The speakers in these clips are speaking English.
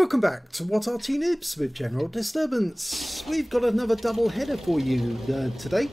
Welcome back to WOT Arty Noobs with General Disturbance. We've got another double header for you uh, today.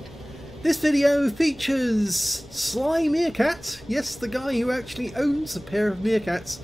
This video features Sly Meerkat, yes the guy who actually owns a pair of meerkats.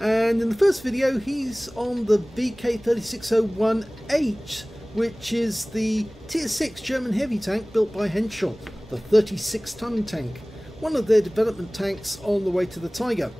And in the first video he's on the VK3601H which is the Tier 6 German heavy tank built by Henschel, the 36 ton tank, one of their development tanks on the way to the Tiger.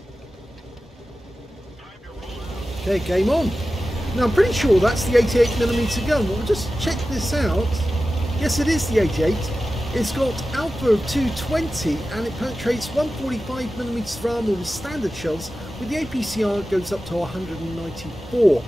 Okay, game on. Now I'm pretty sure that's the 88mm gun. We'll just check this out. Yes, it is the 88. It's got alpha of 220 and it penetrates 145mm of armor with standard shells. With the APCR goes up to 194.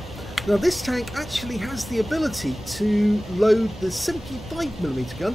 Now this tank actually has the ability to load the 75mm gun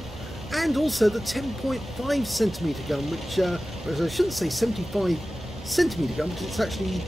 and also the 10.5cm gun, which uh, I shouldn't say 75cm gun, but it's actually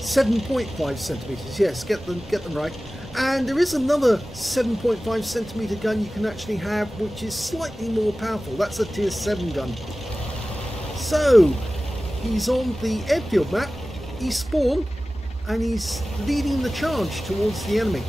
7.5 centimeters. Yes, get them get them right. And there is another 7.5 centimeter gun you can actually have, which is slightly more powerful. That's a tier 7 gun. So he's on the airfield map. He's spawned, and he's leading the charge towards the enemy.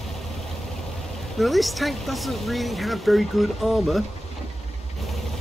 Now this tank doesn't really have very good armor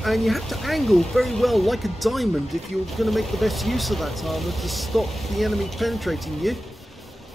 and you have to angle very well like a diamond if you're going to make the best use of that armour to stop the enemy penetrating you.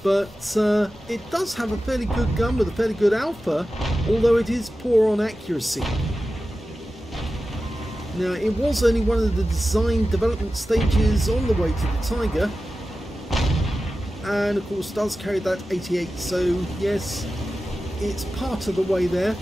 But uh, it does have a fairly good gun with a fairly good alpha, although it is poor on accuracy. Now it was only one of the design development stages on the way to the Tiger, and of course does carry that 88, so yes, it's part of the way there.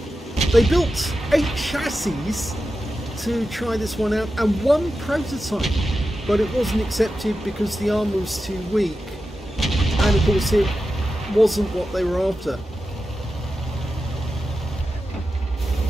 They built eight chassis to try this one out and one prototype but it wasn't accepted because the armour was too weak and of course it wasn't what they were after.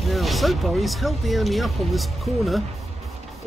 Now so far he's held the enemy up on this corner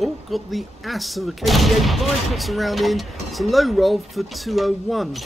Oh, got the ass of a KV-85, puts around in. It's a low roll for 201.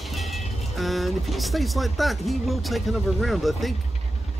And if he stays like that, he will take another round, I think.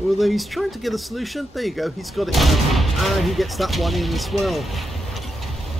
Although he's trying to get a solution. There you go, he's got it And he gets that one in as well.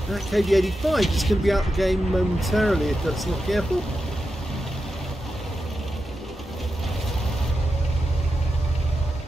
That KV-85 is going to be out of the game momentarily if that's not careful.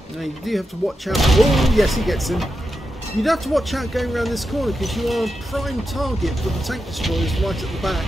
Now you do have to watch out. Oh yes, he gets him. You'd have to watch out going around this corner because you are a prime target for the tank destroyers right at the back.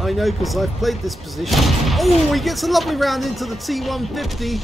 I know because I've played this position. Oh, he gets a lovely round into the T150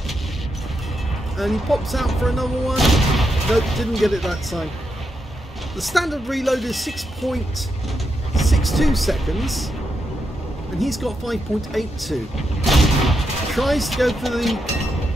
and he pops out for another one. Nope, didn't get it that time. The standard reload is 6.62 seconds, and he's got 5.82. Tries to go for the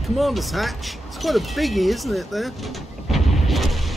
commander's hatch. It's quite a biggie, isn't it, there?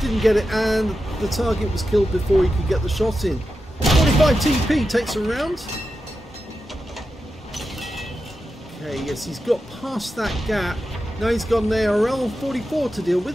Didn't get it, and the target was killed before he could get the shot in. 45 TP takes a round. Okay, yes, he's got past that gap. Now he's got an ARL-44 to deal with.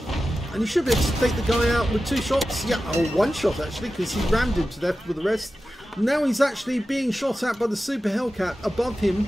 And he should be able to take the guy out with two shots. Yeah, oh, one shot actually, because he rammed him to death with the rest. Now he's actually being shot at by the Super Hellcat above him.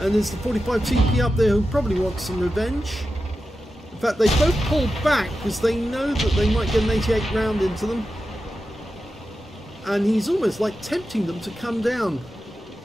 And there's the 45 TP up there who probably wants some revenge. In fact, they both pull back because they know that they might get an 88 round into them. And he's almost like tempting them to come down.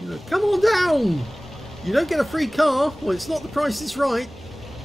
You know, come on down! You don't get a free car. Well, it's not the price is right.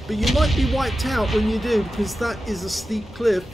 But you might be wiped out when you do because that is a steep cliff.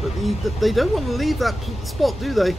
But the, they don't want to leave that spot, do they?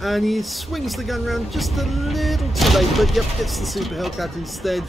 And he swings the gun around just a little too late, but yep, gets the Super Hellcat instead.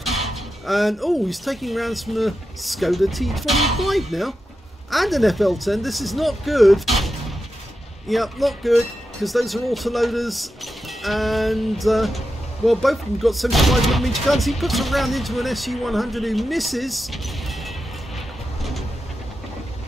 And oh, he's taking rounds from a Skoda T25 now. And an FL10. This is not good. Yep, not good, because those are autoloaders. And uh, well, both of them got 75mm guns. He puts a round into an SU-100 who misses.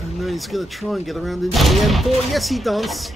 And now he's going to try and get around into the M4. Yes, he does.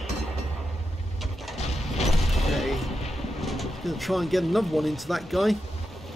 Okay. He's going to try and get another one into that guy.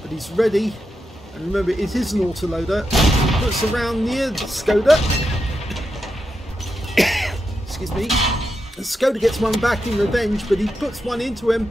But he's ready. And remember, it is an autoloader. He puts a round near Skoda. Excuse me. And Skoda gets one back in revenge, but he puts one into him.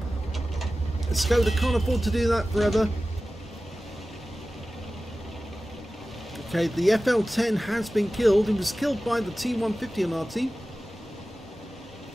Skoda can't afford to do that forever. Okay, the FL10 has been killed. It was killed by the T150 on our team.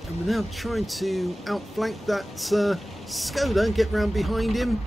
And we're now trying to outflank that uh, Skoda and get round behind him.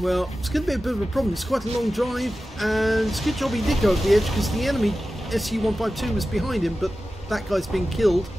Well, it's going to be a bit of a problem. It's quite a long drive, and it's a good job he did go over the edge because the enemy SU-152 was behind him, but that guy's been killed.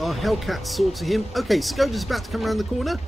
Our Hellcat saw to him. Okay, Skoda's about to come around the corner.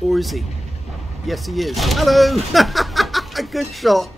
Or is he? Yes, he is. Hello! a good shot.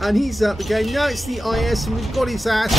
And he's out the game. Now it's the IS and we've got his ass.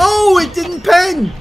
Oh, it didn't pen!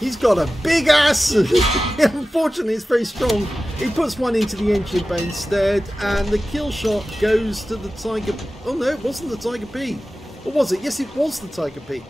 He's got a big ass. Unfortunately, it's very strong. He puts one into the engine bay instead, and the kill shot goes to the Tiger. Oh no, it wasn't the Tiger P. Or was it? Yes, it was the Tiger P.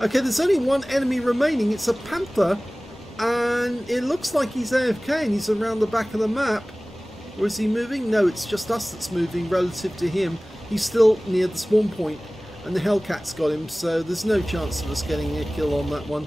Okay, there's only one enemy remaining. It's a Panther, and it looks like he's AFK and he's around the back of the map. Or is he moving? No, it's just us that's moving relative to him. He's still near the spawn point, and the Hellcat's got him, so there's no chance of us getting a kill on that one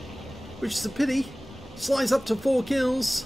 which is a pity. Sly's up to four kills.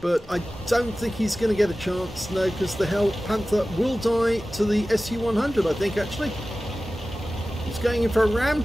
But I don't think he's going to get a chance, no, because the Hell Panther will die to the SU-100, I think, actually. He's going in for a ram.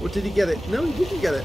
Or did he get it? No, he didn't get it.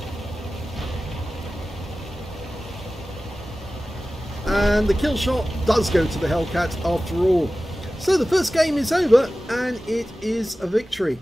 And the kill shot does go to the Hellcat after all. So the first game is over, and it is a victory.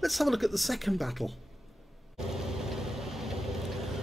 Let's have a look at the second battle.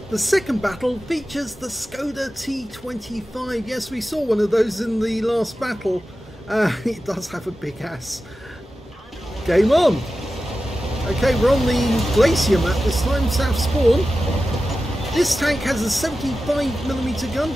The second battle features the Skoda T25. Yes, we saw one of those in the last battle. Uh, it does have a big ass. Game on! Okay, we're on the Glacier map this time, South Spawn. This tank has a 75mm gun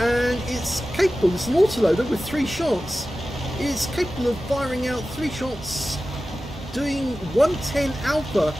and it's capable, it's an autoloader with three shots. It's capable of firing out three shots, doing 110 alpha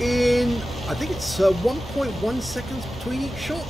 in, I think it's uh, 1.1 seconds between each shot.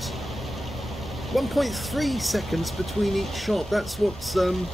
1.3 seconds between each shot. That's what um,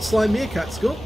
Sly Meerkat's got.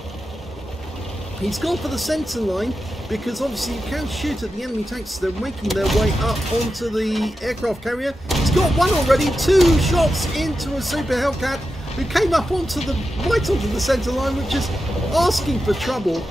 He's gone for the centre line because obviously you can shoot at the enemy tanks. They're making their way up onto the aircraft carrier. He's got one already. Two shots into a Super Hellcat who came up onto the right onto the centre line, which is asking for trouble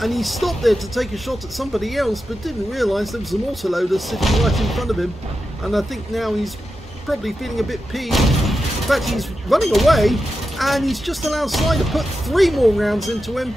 and he stopped there to take a shot at somebody else but didn't realise there was an autoloader sitting right in front of him and I think now he's probably feeling a bit peeved. In fact he's running away and he's just allowed Sly to put three more rounds into him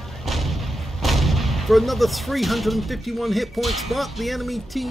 for another 351 hit points but the enemy T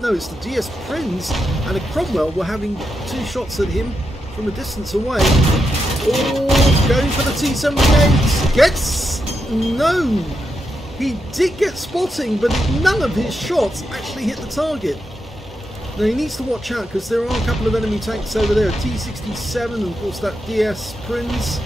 no it's the DS Prinz and a Cromwell were having two shots at him from a distance away. Oh, going for the T-78, gets no he did get spotting, but none of his shots actually hit the target. Now he needs to watch out because there are a couple of enemy tanks over there. T-67 and of course that DS Prinz.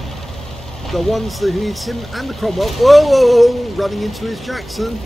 The ones that hits him and the Cromwell. Whoa, whoa, whoa, running into his Jackson.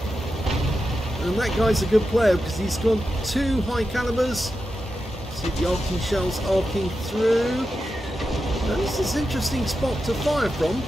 And that guy's a good player because he's got two high calibers. See the arcing shells arcing through. Now this is an interesting spot to fire from.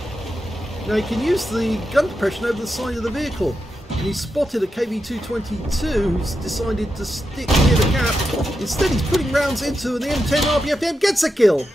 Now he can use the gun depression over the side of the vehicle. And he spotted a KV-222 who's decided to stick near the cap. Instead he's putting rounds into an M10 RBFM, gets a kill!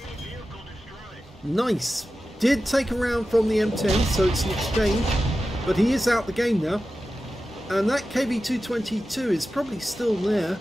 Nice. Did take a round from the M10, so it's an exchange. But he is out the game now. And that KV-222 is probably still there.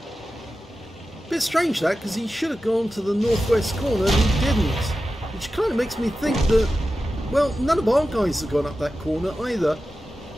Bit strange that, because he should have gone to the northwest corner and he didn't. Which kind of makes me think that well, none of our guys have gone up that corner either,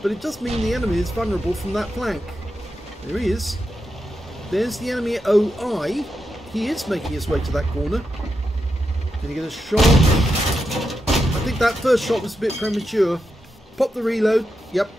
but it does mean the enemy is vulnerable from that flank. There he is. There's the enemy OI. He is making his way to that corner. Can he get a shot? I think that first shot was a bit premature. Pop the reload. Yep.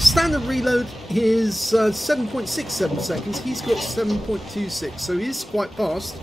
Standard reload is uh, 7.67 seconds. He's got 7.26, so he is quite fast.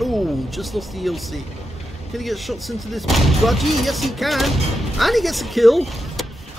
Oh, just lost the ELC. Can he get shots into this budgie? Yes, he can. And he gets a kill.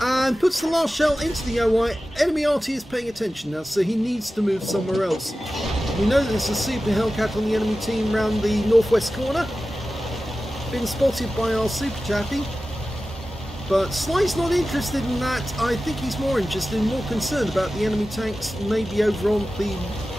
And puts the last shell into the OI. Enemy RT is paying attention now, so he needs to move somewhere else. We know there's a Super Hellcat on the enemy team round the northwest corner. Been spotted by our Super Chaffee. But Sly's not interested in that. I think he's more interested, more concerned about the enemy tanks maybe over on the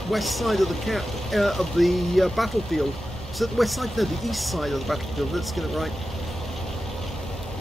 west side of the cap uh, of the uh, battlefield. So the west side? No, the east side of the battlefield. Let's get it right.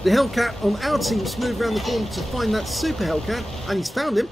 The Hellcat on our team moved around the corner to find that Super Hellcat, and he's found him.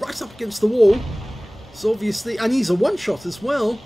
Right up against the wall. So obviously, and he's a one-shot as well.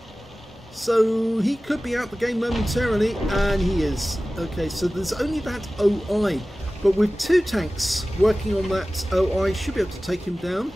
So he could be out the game momentarily, and he is. Okay, so there's only that OI. But with two tanks working on that OI, should be able to take him down.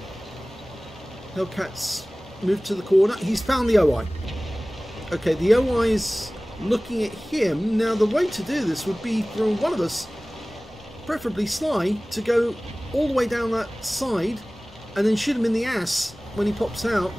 Hellcat's moved to the corner. He's found the OI. Okay, the OI is looking at him. Now, the way to do this would be for one of us, preferably Sly, to go all the way down that side and then shoot him in the ass when he pops out.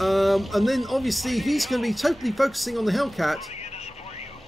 Um, and then, obviously, he's going to be totally focusing on the Hellcat.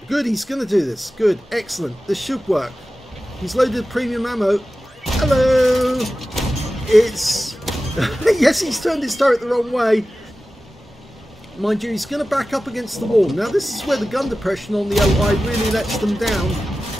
Good, he's going to do this. Good, excellent. This should work. He's loaded premium ammo. Hello! It's... yes, he's turned his turret the wrong way. Mind you, he's going to back up against the wall. Now, this is where the gun depression on the OI really lets them down.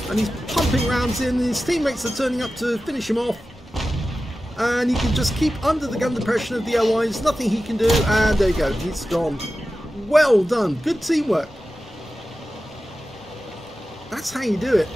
And he's pumping rounds in, his teammates are turning up to finish him off. And he can just keep under the gun depression of the. There's nothing he can do. And there you go. He's gone. Well done. Good teamwork. That's how you do it.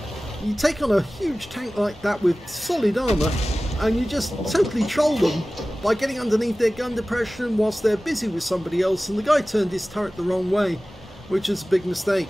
You take on a huge tank like that with solid armour and you just totally troll them by getting underneath their gun depression whilst they're busy with somebody else and the guy turned his turret the wrong way which is a big mistake.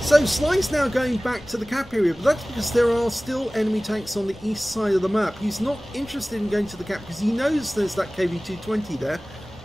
So Sly's now going back to the cap area but that's because there are still enemy tanks on the east side of the map. He's not interested in going to the cap because he knows there's that KV-220 there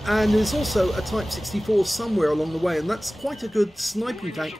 and there's also a Type 64 somewhere along the way and that's quite a good sniping tank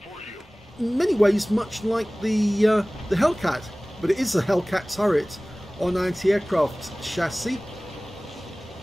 in many ways much like the uh, the Hellcat, but it is a Hellcat turret on anti-aircraft chassis.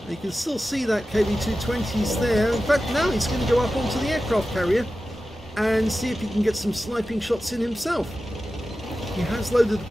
you can still see that KV-220s there. In fact, now he's going to go up onto the aircraft carrier and see if he can get some sniping shots in himself. He has loaded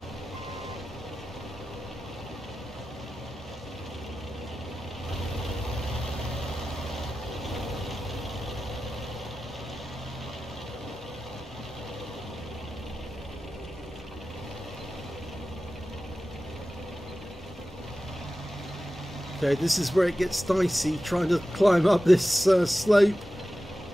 Okay, this is where it gets dicey, trying to climb up this uh, slope.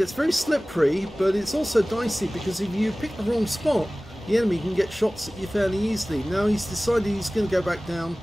It gets very slippery, but it's also dicey because if you pick the wrong spot, the enemy can get shots at you fairly easily. Now he's decided he's going to go back down,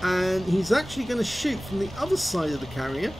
and he's actually going to shoot from the other side of the carrier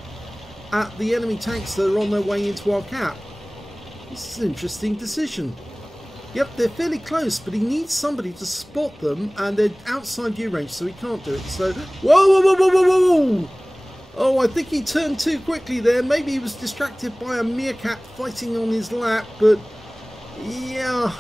at the enemy tanks that are on their way into our cap. This is an interesting decision. Yep, they're fairly close, but he needs somebody to spot them, and they're outside view range, so he can't do it. So, whoa, whoa, whoa, whoa, whoa, whoa! Oh, I think he turned too quickly there. Maybe he was distracted by a meerkat fighting on his lap, but yeah,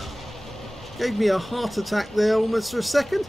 gave me a heart attack there almost for a second.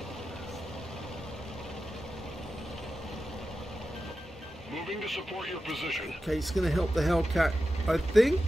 Moving to support your position. Okay, he's going to help the Hellcat, I think.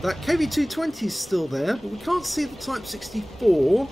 That KV-220 is still there, but we can't see the Type 64.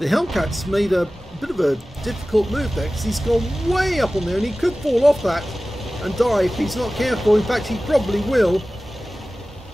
The Hellcat's made a bit of a difficult move there because he's gone way up on there and he could fall off that and die if he's not careful. In fact, he probably will.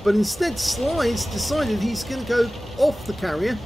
But instead, Sly's decided he's going to go off the carrier.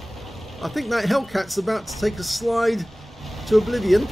I think that Hellcat's about to take a slide to oblivion.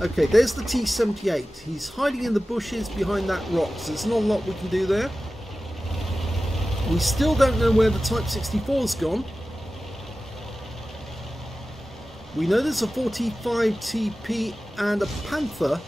Okay, there's the T-78. He's hiding in the bushes behind that rock, so there's not a lot we can do there. We still don't know where the Type 64's gone. We know there's a 45 TP and a Panther.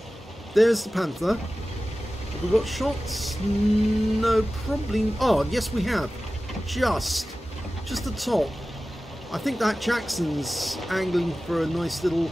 There's the Panther. Have we got shots? No, probably... Oh, yes we have. Just. Just the top. I think that Jackson's angling for a nice little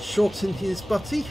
shot in his butty.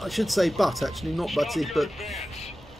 I should say butt actually, not butty, but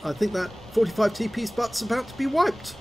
I think that 45 TP's butt's about to be wiped.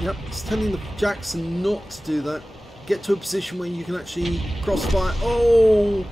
Yep, it's telling the Jackson not to do that. Get to a position where you can actually crossfire. Oh,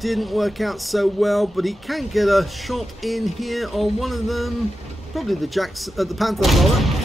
didn't work out so well, but he can get a shot in here on one of them. Probably the Jackson, uh, the Panther.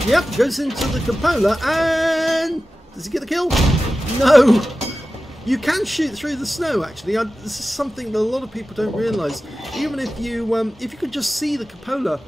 Yep, goes into the cupola and does he get the kill? No. You can shoot through the snow. Actually, I, this is something that a lot of people don't realise. Even if you um, if you could just see the cupola,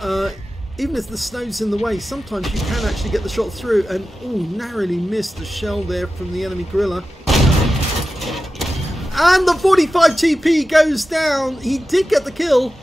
uh, even if the snow's in the way, sometimes you can actually get the shot through. And oh, narrowly missed the shell there from the enemy gorilla. And the 45 TP goes down. He did get the kill.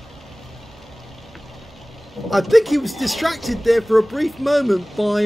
I think he was distracted there for a brief moment by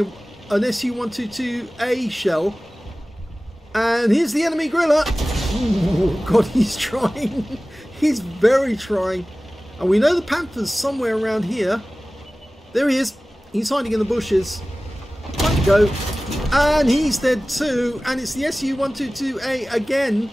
an SU-122A shell. And here's the enemy Grilla. Ooh, God, he's trying. he's very trying. And we know the Panther's somewhere around here. There he is. He's hiding in the bushes. Time go. And he's dead too. And it's the SU-122A again.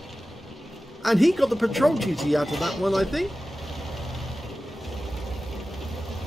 And he got the patrol duty out of that one, I think.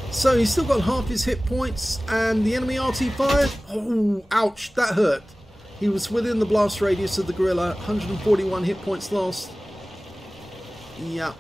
So he's still got half his hit points. And the enemy RT fired. Oh, ouch. That hurt. He was within the blast radius of the gorilla. 141 hit points lost. Yeah.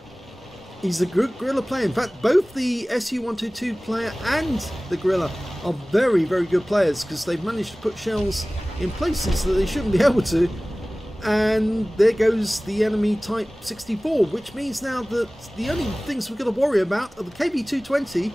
He's a good gorilla player. In fact, both the SU-122 player and the gorilla are very, very good players because they've managed to put shells in places that they shouldn't be able to. And there goes the enemy Type 64, which means now that the only things we've got to worry about are the KV-220,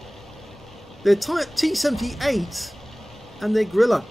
their Type T-78, and their gorilla.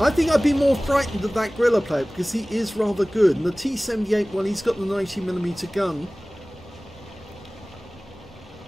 I think I'd be more frightened of that gorilla player because he is rather good. And the T-78, well, he's got the 90mm gun.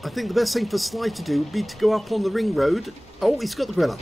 I think the best thing for Sly to do would be to go up on the ring road. Oh, he's got the gorilla.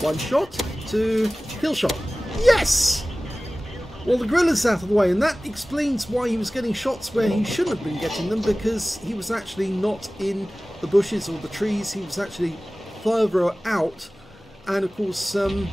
One shot, two, kill shot. Yes! Well, the gorilla's out of the way, and that explains why he was getting shots where he shouldn't have been getting them, because he was actually not in the bushes or the trees. He was actually further out and of course um,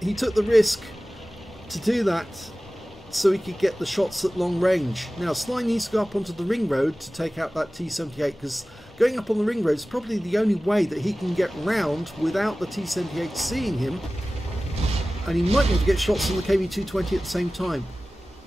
he took the risk to do that so he could get the shots at long range. Now Sly needs to go up onto the ring road to take out that T-78 because going up on the ring road is probably the only way that he can get round without the T-78 seeing him and he might able to get shots on the KV-220 at the same time.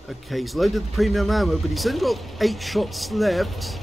Okay, he's loaded the premium ammo but he's only got 8 shots left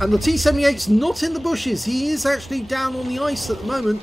and the T-78's not in the bushes. He is actually down on the ice at the moment.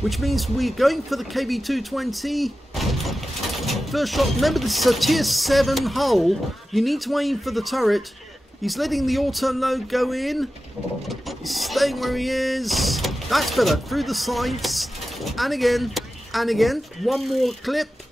Which means we're going for the KV-220. First shot. Remember, this is a tier 7 hull. You need to aim for the turret. He's letting the auto load go in. He's staying where he is. That's better. Through the sights. And again. And again. One more clip.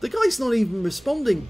The guy's not even responding.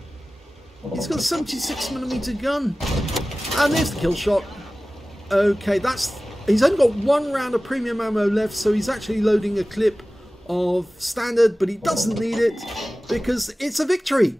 He's got a 76mm gun. And there's the kill shot. Okay, that's... He's only got one round of premium ammo left, so he's actually loading a clip of standard, but he doesn't need it because it's a victory.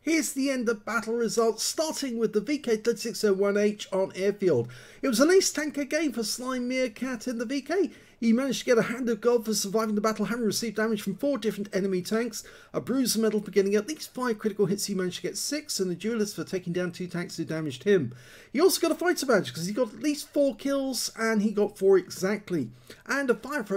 Here's the end of battle results, starting with the VK3601H on airfield. It was an ace tanker game for Sly Meerkat in the VK. He managed to get a hand of god for surviving the battle, having received damage from four different enemy tanks, a bruiser medal for getting at least five critical hits, he managed to get six, and a duelist for taking down two tanks who damaged him. He also got a fighter badge because he got at least four kills, and he got four exactly, and a fire for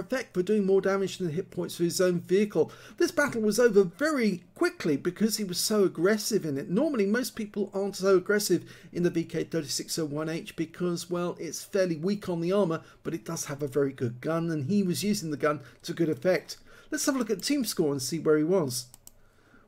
effect for doing more damage than the hit points for his own vehicle. This battle was over very quickly because he was so aggressive in it. Normally, most people aren't so aggressive in the VK3601H because, well, it's fairly weak on the armour, but it does have a very good gun gun and he was using the gun to good effect. Let's have a look at team score and see where he was.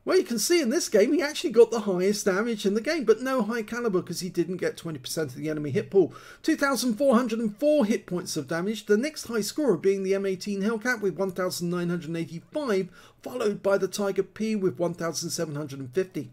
Well, you can see in this game he actually got the highest damage in the game, but no high caliber because he didn't get 20% of the enemy hit pool. 2,404 hit points of damage, the next high scorer being the M18 Hellcat with 1,985, followed by the Tiger P with 1,750.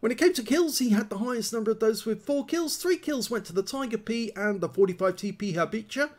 When it came to kills, he had the highest number of those with 4 kills. 3 kills went to the Tiger P and the 45 TP Habicha.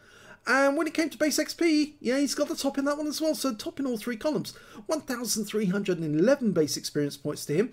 And when it came to base XP, yeah, he's got the top in that one as well. So top in all three columns. 1,311 base experience points to him.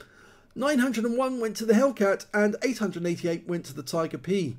901 went to the Hellcat and 888 went to the Tiger P.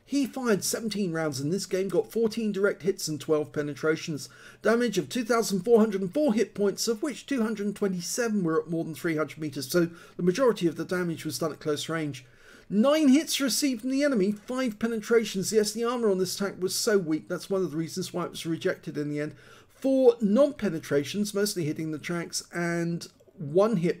He fired 17 rounds in this game, got 14 direct hits and 12 penetrations. Damage of 2,404 hit points, of which 227 were at more than 300 metres, so the majority of the damage was done at close range. Nine hits received from the enemy, five penetrations. Yes, the armour on this tank was so weak, that's one of the reasons why it was rejected in the end. Four non-penetrations, mostly hitting the tracks, and one hit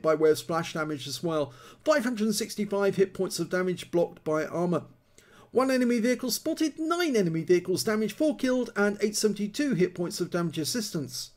by way of splash damage as well. 565 hit points of damage blocked by armour. One enemy vehicle spotted, nine enemy vehicles damaged, four killed, and 872 hit points of damage assistance.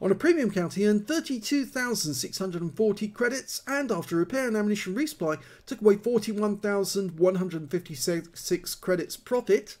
On a premium count, he earned 32,640 credits and after repair and ammunition resupply, took away 41,156 credits profit.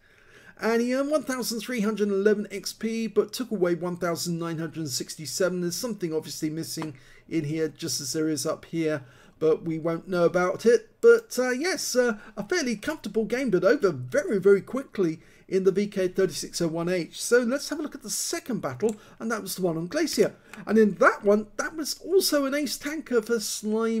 And he earned 1,311 XP but took away 1,967. There's something obviously missing in here just as there is up here. but we won't know about it. But uh, yes, uh, a fairly comfortable game, but over very, very quickly in the VK3601H. So let's have a look at the second battle, and that was the one on Glacier. And in that one, that was also an ace tanker for Sly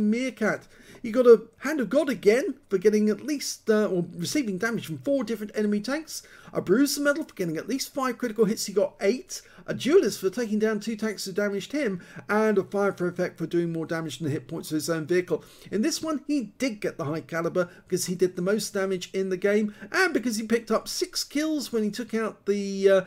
Meerkat. He got a Hand of God again for getting at least, uh, or receiving damage from four different enemy tanks. A Bruiser Medal for getting at least five critical hits, he got eight. A Duelist for taking down two tanks who damaged him. And a Fire for effect for doing more damage than the hit points of his own vehicle. In this one, he did get the high caliber because he did the most damage in the game. And because he picked up six kills when he took out the uh,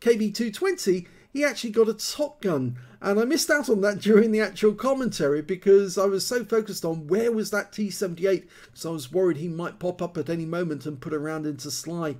KV-220, he actually got a Top Gun. And I missed out on that during the actual commentary because I was so focused on where was that T-78 because I was worried he might pop up at any moment and put a round into Sly.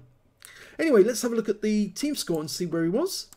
Anyway, let's have a look at the team score and see where he was.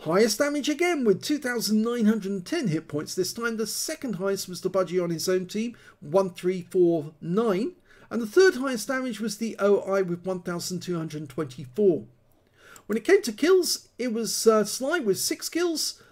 Highest damage again with 2,910 hit points. This time the second highest was the Budgie on his own team, 1,349. And the third highest damage was the OI with 1,224. When it came to kills, it was uh, Sly with six kills.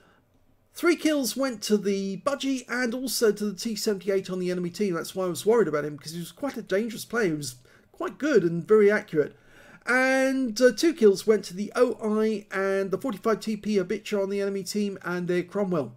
Three kills went to the Budgie and also to the T-78 on the enemy team. That's why I was worried about him because he was quite a dangerous player. He was quite good and very accurate. And uh, two kills went to the OI and the 45 TP Habicha on the enemy team and their Cromwell.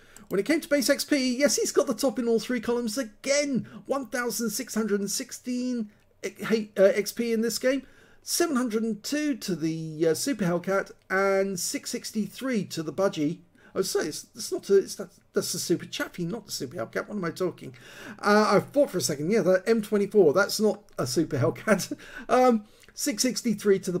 When it came to base XP, yes, he's got the top in all three columns again. 1,616 uh, XP in this game. 702 to the uh, Super Hellcat and 663 to the Budgie. Oh, sorry, it's, it's not a, it's that, that's the Super Chaffee, not the Super Hellcat. What am I talking? Uh, I thought for a second, yeah, the M24, that's not a Super Hellcat. um, 663 to the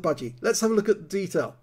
Budgie. Let's have a look at the detail.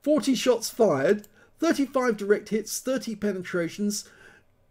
40 shots fired, 35 direct hits, 30 penetrations,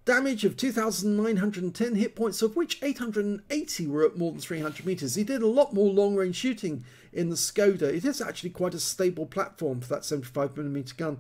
damage of 2,910 hit points, of which 880 were at more than 300 meters. He did a lot more long range shooting in the Skoda. It is actually quite a stable platform for that 75mm gun.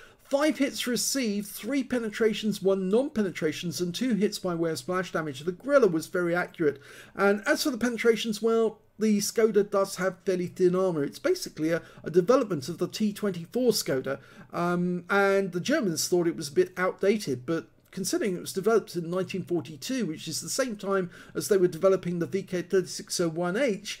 Five hits received, three penetrations, one non-penetrations, and two hits by way of splash damage. The Guerrilla was very accurate. And as for the penetrations, well, the Skoda does have fairly thin armour. It's basically a, a development of the T24 Skoda. Um, and the Germans thought it was a bit outdated, but considering it was developed in 1942, which is the same time as they were developing the VK3601H,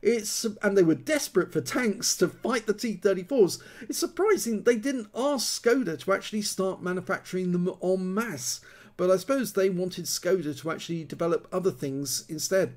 it's and they were desperate for tanks to fight the T-34s. It's surprising they didn't ask Skoda to actually start manufacturing them en masse, but I suppose they wanted Skoda to actually develop other things instead.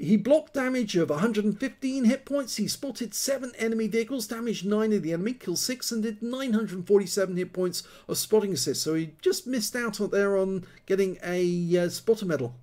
He blocked damage of 115 hit points. He spotted 7 enemy vehicles, damaged 9 of the enemy, killed 6 and did 947 hit points of spotting assist. So he just missed out there on getting a uh, spotter medal.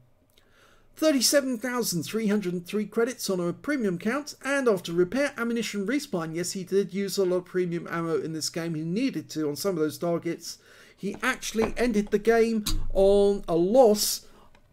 37,303 credits on a premium count, and after repair ammunition respawn, yes, he did use a lot of premium ammo in this game. He needed to on some of those targets. He actually ended the game on a loss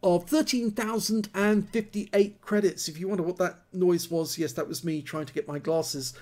of 13,058 credits. If you wonder what that noise was, yes, that was me trying to get my glasses.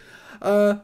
Uh,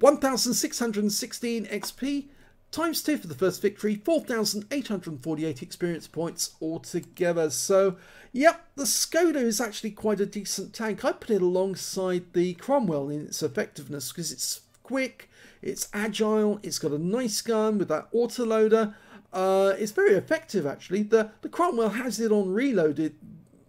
1,616 XP times 2 for the first victory, 4,848 experience points altogether. So, yep, the Skoda is actually quite a decent tank. I put it alongside the Cromwell in its effectiveness because it's quick, it's agile, it's got a nice gun with that autoloader. Uh, it's very effective actually. The the Cromwell has it on reloaded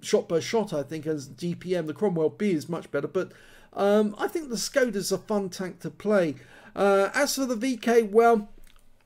shot per shot, I think, as DPM. The Cromwell B is much better, but um, I think the Skoda's a fun tank to play. Uh, as for the VK, well,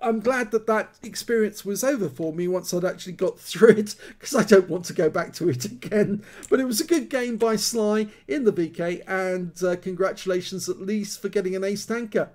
I'm glad that that experience was over for me once I'd actually got through it because I don't want to go back to it again. But it was a good game by Sly in the VK, and uh, congratulations at least for getting an ace tanker.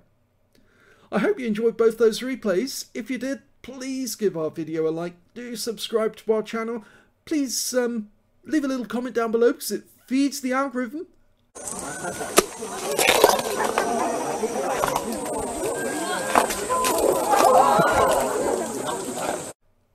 I hope you enjoyed both those replays. If you did, please give our video a like, do subscribe to our channel, please um, leave a little comment down below because it feeds the algorithm.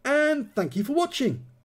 And thank you for watching.